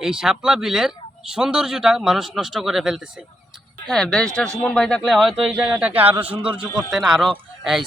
এই শাপলা বিলের সৌন্দর্যটা মানুষ নষ্ট করে ফেলতেছে। হ্যাঁ ব্যারিস্টার সুমন ভাই থাকলে হয়তো এই জায়গাটাকে আরও সৌন্দর্য করতেন আরও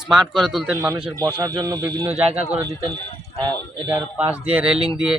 স্মার্ট করে তুলতেন, মানুষের বসার জন্য বিভিন্ন জায়গা করে দিতেন এটার পাশ দিয়ে রেলিং দিয়ে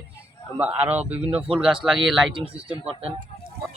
আরও বিভিন্ন ফুল গাছ লাগিয়ে লাইটিং সিস্টেম করতেন।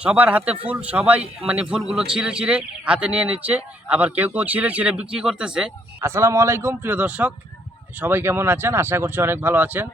সবার হাতে ফুল, সবাই মানে ফুলগুলো ছিঁড়ে ছিঁড়ে হাতে নিয়ে নিচ্ছে, আবার কেউ কেউ ছিঁড়ে ছিঁড়ে বিক্রি করতেছে। আসসালামু আলাইকুম, প্রিয় দর্শক, সবাই কেমন আছেন? আশা করছি অনেক ভালো আছেন।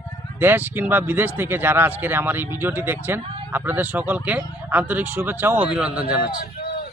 দেশ কিংবা বিদেশ থেকে যারা আজকের আমার এই ভিডিওটি দেখছেন, আপনাদের সকলকে আন্তরিক শুভেচ্ছা ও অভিনন্দন জানাচ্ছি।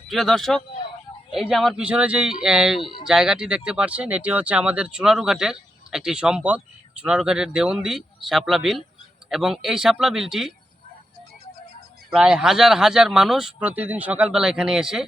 প্রিয় দর্শক, এই যে আমার পিছনে যেই জায়গাটি দেখতে পাচ্ছেন, এটি হচ্ছে আমাদের চুনারুঘাটের একটি সম্পদ। চুনারুঘাটের দেওন্দি শাপলা বিল এবং এই শাপলা বিলটি প্রায় হাজার হাজার মানুষ প্রতিদিন সকালবেলা এখানে এসে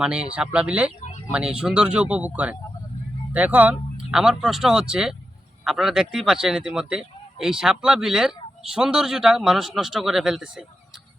মানে শাপলা বিলে মানে সৌন্দর্য উপভোগ করেন। তো এখন আমার প্রশ্ন হচ্ছে, আপনারা দেখতেই পাচ্ছেন ইতিমধ্যে এই শাপলা বিলের সৌন্দর্যটা মানুষ নষ্ট করে ফেলতেছে।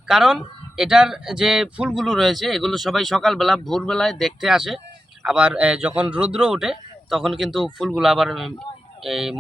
কারণ এটার যে ফুলগুলো রয়েছে, এগুলো সবাই সকালবেলা, ভোরবেলায় দেখতে আসে। আবার যখন রৌদ্র ওঠে, তখন কিন্তু ফুলগুলো আবার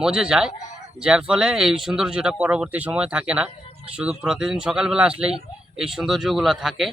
মজে যায়। যার ফলে এই সৌন্দর্যটা পরবর্তী সময় থাকে না। শুধু প্রতিদিন সকালবেলা আসলেই এই সৌন্দর্যগুলো থাকে।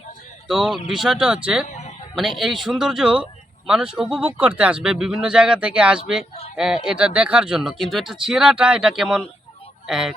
তো বিষয়টা হচ্ছে মানে এই সৌন্দর্য মানুষ উপভোগ করতে আসবে, বিভিন্ন জায়গা থেকে আসবে এটা দেখার জন্য। কিন্তু এটা ছেঁড়াটা, এটা কেমন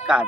কাজ।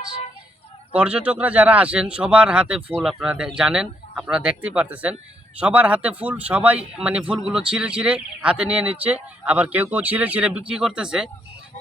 পর্যটকরা যারা আসেন সবার হাতে ফুল আপনারা জানেন আপনারা দেখতেই পারতেছেন। সবার হাতে ফুল সবাই মানে ফুলগুলো ছিঁড়ে ছিঁড়ে হাতে নিয়ে নিচ্ছে আবার কেউ কেউ ছিঁড়ে ছিঁড়ে বিক্রি করতেছে।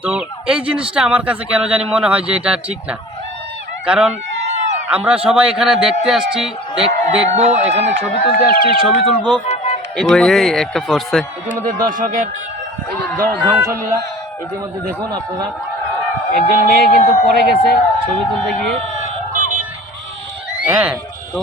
তো এই জিনিসটা আমার কাছে কেন জানি মনে হয় যে এটা ঠিক না। কারণ আমরা সবাই এখানে দেখতে আসছি দেখ- দেখব এখানে ছবি তুলতে আসছি ছবি তুলবো। একটা পড়ছে। ইতিমধ্যে দর্শকের ধ্বংসলীলা ইতিমধ্যে দেখুন আপনারা। একজন মেয়ে কিন্তু পড়ে গেছে ছবি তুলতে গিয়ে। হ্যাঁ তো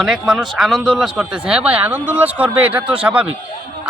অনেক মানুষ আনন্দ উল্লাস করতেছে। হ্যাঁ ভাই আনন্দ উল্লাস করবে এটা তো স্বাভাবিক।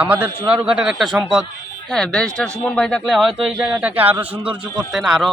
আমাদের চুনারুঘাটের একটা সম্পদ। হ্যাঁ ব্যারিস্টার সুমন ভাই থাকলে হয়তো এই জায়গাটাকে আরও সৌন্দর্য করতেন আরও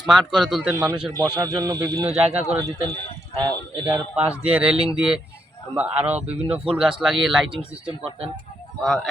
স্মার্ট করে তুলতেন মানুষের বসার জন্য বিভিন্ন জায়গা করে দিতেন। আহ, এটার পাশ দিয়ে রেলিং দিয়ে বা আরও বিভিন্ন ফুল গাছ লাগিয়ে লাইটিং সিস্টেম করতেন।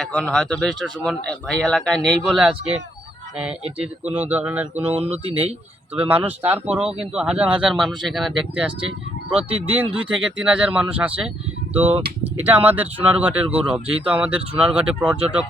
এখন হয়তো ব্যারিস্টার সুমন ভাই এলাকায় নেই বলে আজকে এটির কোনো ধরনের কোনো উন্নতি নেই। তবে মানুষ তারপরেও কিন্তু হাজার হাজার মানুষ এখানে দেখতে আসছে। প্রতিদিন দুই থেকে তিন হাজার মানুষ আসে। তো এটা আমাদের চুনারঘাটের গৌরব। যেহেতু আমাদের চুনারঘাটে পর্যটক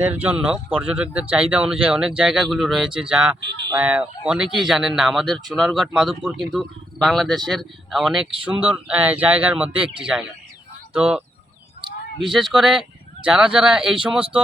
দের জন্য পর্যটকদের চাহিদা অনুযায়ী অনেক জায়গাগুলো রয়েছে যা অনেকেই জানেন না। আমাদের চুনারঘাট মাধবপুর কিন্তু বাংলাদেশের অনেক সুন্দর জায়গার মধ্যে একটি জায়গা। তো বিশেষ করে যারা যারা এই সমস্ত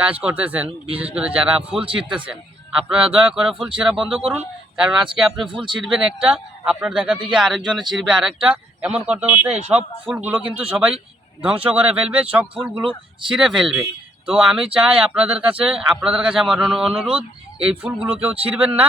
কাজ করতেছেন, বিশেষ করে যারা ফুল ছিঁড়তেছেন। আপনারা দয়া করে ফুল ছিঁড়া বন্ধ করুন, কারণ আজকে আপনি ফুল ছিঁড়বেন একটা, আপনার দেখা থেকে আরেকজনে ছিঁড়বে আরেকটা। এমন করতে করতে এই সব ফুলগুলো কিন্তু সবাই ধ্বংস করে ফেলবে, সব ফুলগুলো ছিঁড়ে ফেলবে। তো আমি চাই আপনাদের কাছে আপনাদের কাছে আমার অনুরোধ, এই ফুলগুলো কেউ ছিঁড়বেন না।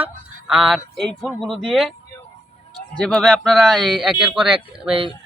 আর এই ফুলগুলো দিয়ে যেভাবে আপনারা এই একের পর এক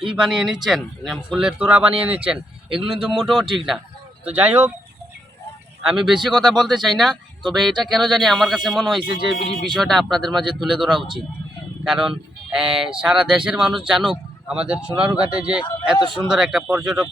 ই বানিয়ে নিচ্ছেন, ফুলের তোড়া বানিয়ে নিচ্ছেন, এগুলো কিন্তু মোটেও ঠিক না। তো যাই হোক আমি বেশি কথা বলতে চাই না, তবে এটা কেন জানি আমার কাছে মনে হয়েছে যে বিষয়টা আপনাদের মাঝে তুলে ধরা উচিত। কারণ সারা দেশের মানুষ জানুক, আমাদের সোনারুঘাটে যে এত সুন্দর একটা পর্যটক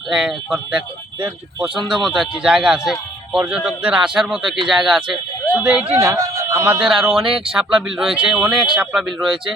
পছন্দ মতো একটি জায়গা আছে, পর্যটকদের আসার মতো একটি জায়গা আছে, শুধু এইটি না, আমাদের আরও অনেক শাপলা বিল রয়েছে, অনেক শাপলা বিল রয়েছে,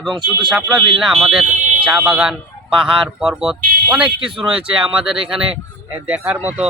এবং শুধু শাপলা বিল না, আমাদের চা বাগান, পাহাড়, পর্বত, অনেক কিছু রয়েছে, আমাদের এখানে দেখার মতো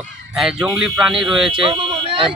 জংলি প্রাণী রয়েছে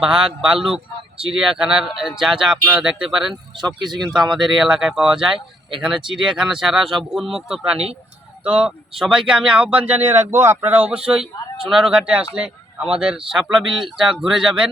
বাঘ ভাল্লুক চিড়িয়াখানার যা যা আপনারা দেখতে পারেন সব কিছু কিন্তু আমাদের এই এলাকায় পাওয়া যায়। এখানে চিড়িয়াখানা ছাড়া সব উন্মুক্ত প্রাণী। তো সবাইকে আমি আহ্বান জানিয়ে রাখব, আপনারা অবশ্যই সোনারোঘাটে আসলে আমাদের শাপলা বিলটা ঘুরে যাবেন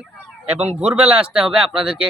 এবং ভোরবেলা আসতে হবে আপনাদেরকে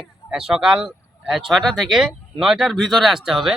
সকাল ছয়টা থেকে নয়টার ভিতরে আসতে হবে।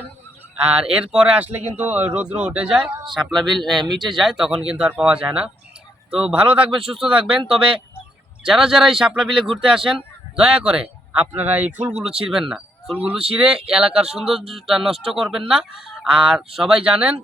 আর এরপরে আসলে কিন্তু রৌদ্র উঠে যায়, শাপলা বিল মিটে যায়, তখন কিন্তু আর পাওয়া যায় না। তো ভালো থাকবেন, সুস্থ থাকবেন, তবে যারা যারা এই শাপলা বিলে ঘুরতে আসেন, দয়া করে আপনারা এই ফুলগুলো ছিঁড়বেন না। ফুলগুলো ছিঁড়ে এলাকার সৌন্দর্যটা নষ্ট করবেন না। আর সবাই জানেন,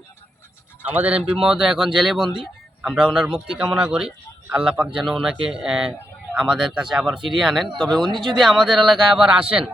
আমাদের এমপি মহোদয় এখন জেলে বন্দি আমরা ওনার মুক্তি কামনা করি। আল্লাহ পাক যেন ওনাকে আমাদের কাছে আবার ফিরিয়ে আনেন। তবে উনি যদি আমাদের এলাকায় আবার আসেন,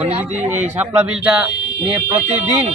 উনি যদি এই শাপলা বিলটা নিয়ে প্রতিদিন,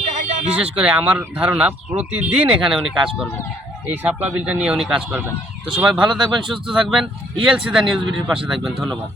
বিশেষ করে আমার ধারণা, প্রতিদিন এখানে উনি কাজ করবেন। এই শাপলা বিলটা নিয়ে উনি কাজ করবেন। তো সবাই ভালো থাকবেন, সুস্থ থাকবেন। ইএলসি দা নিউজ বিটির পাশে থাকবেন। ধন্যবাদ।